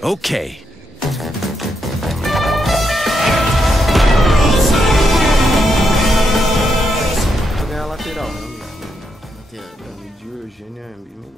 Okay. Vou ganhar a lateral, né? Lateral. Pra mim, de Eugênio é bem melhor.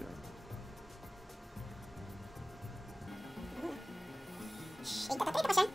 Eita, tá treta, baixando.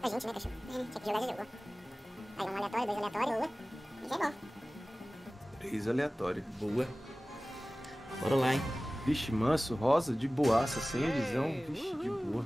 Pra gente, né, cachorro? É, tinha que jogar, já jogou. Aí, um aleatório, dois aleatórios, boa. Isso é bom. Três aleatório. Boa. Bora lá, hein? Vixe, manso, rosa, de boaça, sem visão. Vixe, de boa.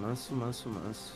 Manso, manso, manso.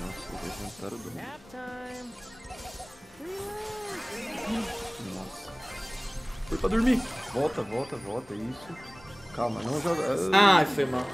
Nossa, levantaram do. Nossa. Foi pra dormir. Volta, volta, volta, isso. Calma, não joga. Ai, foi mal.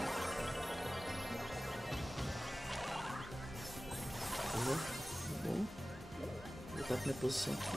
Vou botar pra minha posição aqui.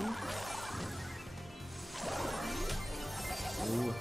Boa.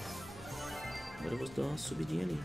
Agora eu vou dar uma subidinha ali.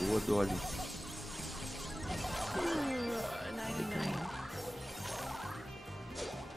Boa, Dolly.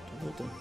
Tô voltando.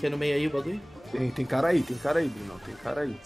Quer no meio aí o bagulho? Tem, tem cara aí, tem cara aí, Bruno. Tem cara aí.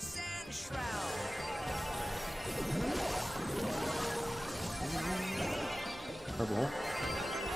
Tá bom.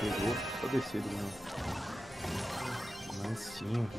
Pegou. Só descer, Bruno. Mansinho.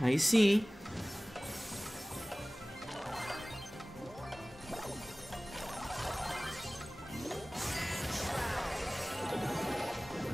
Aí sim?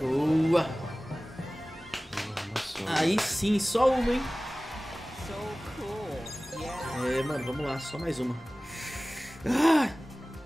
Boa! Aí sim, só uma, hein? É, mano, vamos lá, só mais uma. Ah!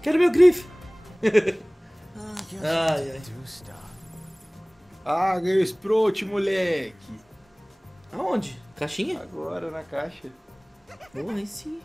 Quero meu grife! ai, ai. Ah, ganhou Sprout, moleque. Aonde? Caixinha? Agora na caixa. Porra, aí sim.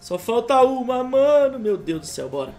Só falta uma, mano. Meu Deus do céu, bora.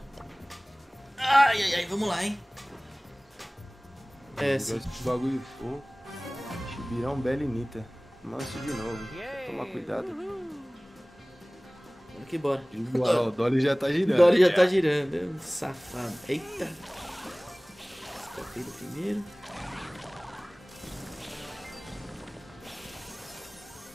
Ai, ai, ai, vamos lá, hein? É, sim. De bagulho. Pô. Chibirão Belinita. Manso de novo. Toma cuidado. Vamos que bora. Ó, o Dolly já tá girando. Dory já tá girando. Safado. Eita. Escapei do primeiro.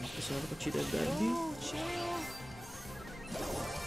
Impressionado com a tira dali.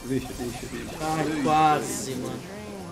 Deixa, deixa, deixa. Ai, quase, mano.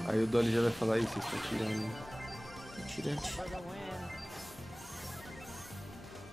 Aí o Dolly já vai falar isso, vocês estão tirando. Tirante.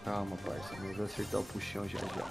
Calma, parça. Nós vamos acertar o puxão já já.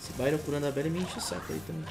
Esse Byron por Annabelle me enche o saco aí também.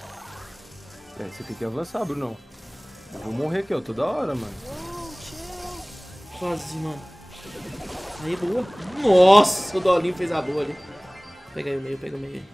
É, você tem que avançar, Brunão. Eu vou morrer aqui, ó, toda hora, mano. Quase, mano. Aí, boa. Nossa, o Dolinho fez a boa ali. Pega aí o meio, pega o meio aí.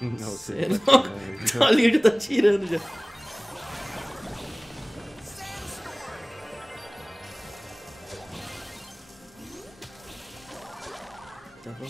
Não, é tá. O Dolinho já tá tirando já.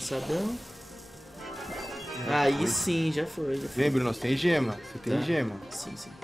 Tá avançadão. Aí sim, já foi, já foi. Bruno, você tem gema. Você tem Tá. gema. Sim, sim.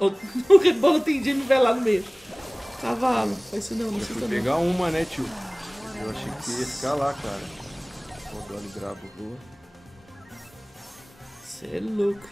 O, Red Bull tem Jamie vai lá no meio. Cavalo, faz isso não, não precisa pegar uma, né, tio? Eu achei que ia ficar lá, cara. Ó, o brabo. Boa. Cê é louco.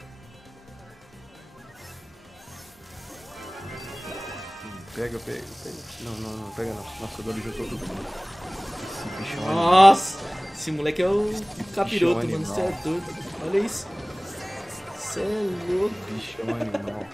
Pega, pega, pega. Não, não, não, pega não. Nossa, o Dolly juntou tudo. Esse bichão aí. Nossa, esse moleque é o capiroto, Bichão mano. Você é animal. doido. Olha isso. Você é louco. Bichão animal.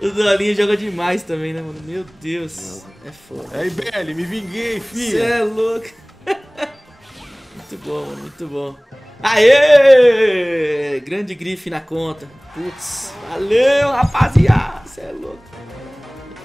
O Dolinho joga demais também, né, mano? Meu Deus. É foda. Aí, Belly, me vinguei, Você filha. é louco. muito bom, mano. Muito bom. Aê! Grande grife na conta. Putz, valeu, rapaziada. Você é louco.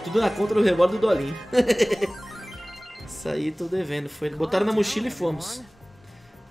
Tudo na conta do rebote do Dolinho. Isso aí tô devendo. Foi, botaram na mochila e fomos.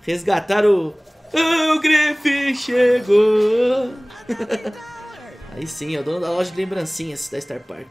Resgataram o. O grife chegou! Aí sim, é o dono da loja de lembrancinhas da Star Park.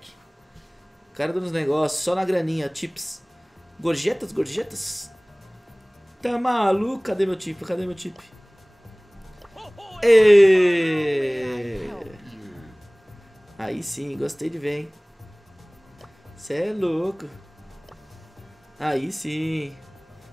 O cara dos negócios, só na graninha, chips. Gorjetas, gorjetas? Tá maluco? Cadê meu tipo? Cadê meu tipo? Ê! Aí sim, gostei de ver, hein? Você é louco. Aí sim.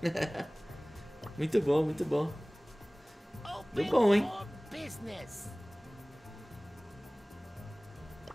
muito bom, muito bom. Deu bom, hein?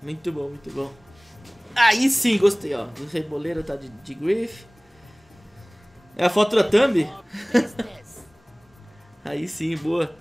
Muito bom, muito bom. Aí sim, gostei, ó. O reboleiro tá de, de grife. É a foto da thumb? Aí sim, boa.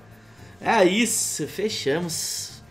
É isso, fechamos.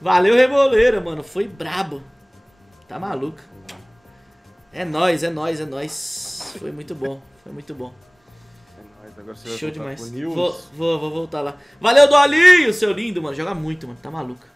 Valeu, Reboleira, mano. Foi brabo. Tá maluco. É nóis, é nóis, é nóis. Foi muito bom, foi muito bom. É Show demais. Vou, vou, vou, voltar lá. Valeu, Dolinho, seu lindo, mano. Joga muito, mano. Tá maluco.